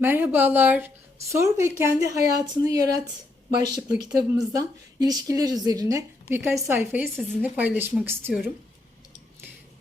Merhabalar. Sor ve kendi hayatını yarat başlıklı kitabımızdan ilişkiler üzerine birkaç sayfayı sizinle paylaşmak istiyorum.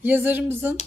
Yazarımızın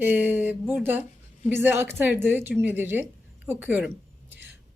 eee, burada bize aktardığı cümleleri okuyorum.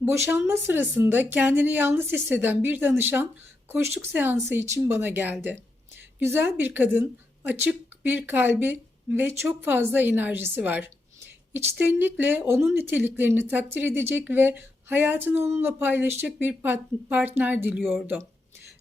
Boşanma sırasında kendini yalnız hisseden bir danışan koçluk seansı için bana geldi. Güzel bir kadın, açık bir kalbi ve çok fazla enerjisi var. İçtenlikle onun niteliklerini takdir edecek ve hayatını onunla paylaşacak bir partner diliyordu.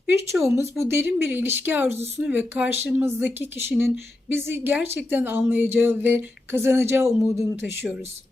Birçoğumuz bu derin bir ilişki arzusunu ve karşımızdaki kişinin bizi gerçekten anlayacağı ve kazanacağı umudunu taşıyoruz.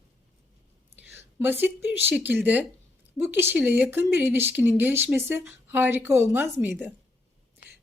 Basit bir şekilde bu kişiyle yakın bir ilişkinin gelişmesi harika olmaz mıydı?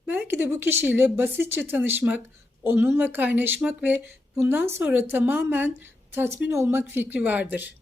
Belki de bu kişiyle basitçe tanışmak, onunla kaynaşmak ve bundan sonra tamamen tatmin olmak fikri vardır.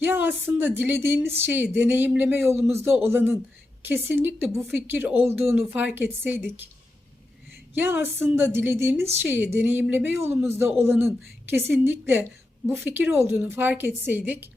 Ya aslında dilediğimiz şeyi deneyimleme yolumuzda olanın kesinlikle bu fikir olduğunu fark etseydik? Ya aslında dilediğimiz şeyi deneyimleme yolumuzda olanın kesinlikle bu fikir olduğunu fark etseydik?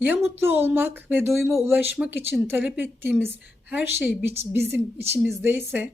Ya mutlu olmak ve doyuma ulaşmak için talep ettiğimiz her şey bi- bizim içimizdeyse?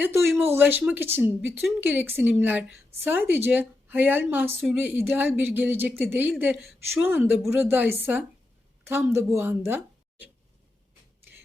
Ya doyuma ulaşmak için bütün gereksinimler sadece hayal mahsulü ideal bir gelecekte değil de şu anda buradaysa, tam da bu anda?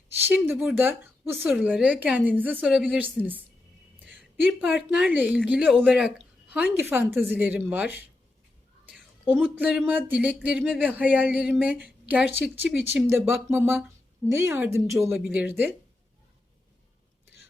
Şimdi burada bu soruları kendinize sorabilirsiniz. Bir partnerle ilgili olarak hangi fantazilerim var? Umutlarıma, dileklerime ve hayallerime gerçekçi biçimde bakmama ne yardımcı olabilirdi?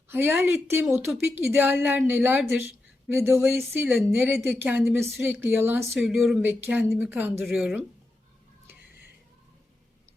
Hayal ettiğim utopik idealler nelerdir ve dolayısıyla nerede kendime sürekli yalan söylüyorum ve kendimi kandırıyorum?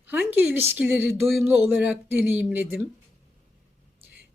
Hangi ilişkileri doyumlu olarak deneyimledim?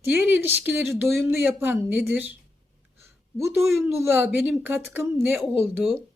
Diğer ilişkileri doyumlu yapan nedir? Bu doyumluluğa benim katkım ne oldu?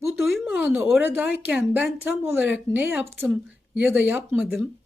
Bu doyum anı oradayken ben tam olarak ne yaptım ya da yapmadım?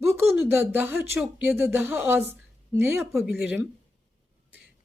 Bu konuda daha çok ya da daha az ne yapabilirim?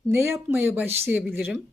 Ne yapmaya başlayabilirim?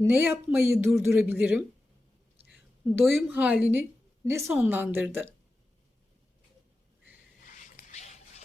Ne yapmayı durdurabilirim? Doyum halini ne sonlandırdı?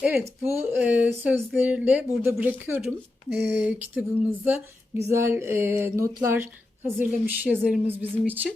Evet, bu e, sözlerle burada bırakıyorum. E, kitabımızda güzel e, notlar hazırlamış yazarımız bizim için.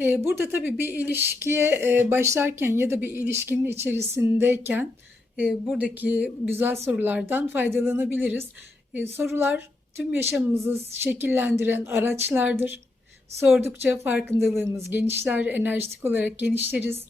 E, burada tabii bir ilişkiye e, başlarken ya da bir ilişkinin içerisindeyken e, buradaki güzel sorulardan faydalanabiliriz. E, sorular tüm yaşamımızı şekillendiren araçlardır. Sordukça farkındalığımız genişler, enerjitik olarak genişleriz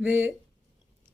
ve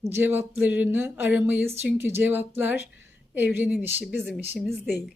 cevaplarını aramayız. Çünkü cevaplar evrenin işi, bizim işimiz değil.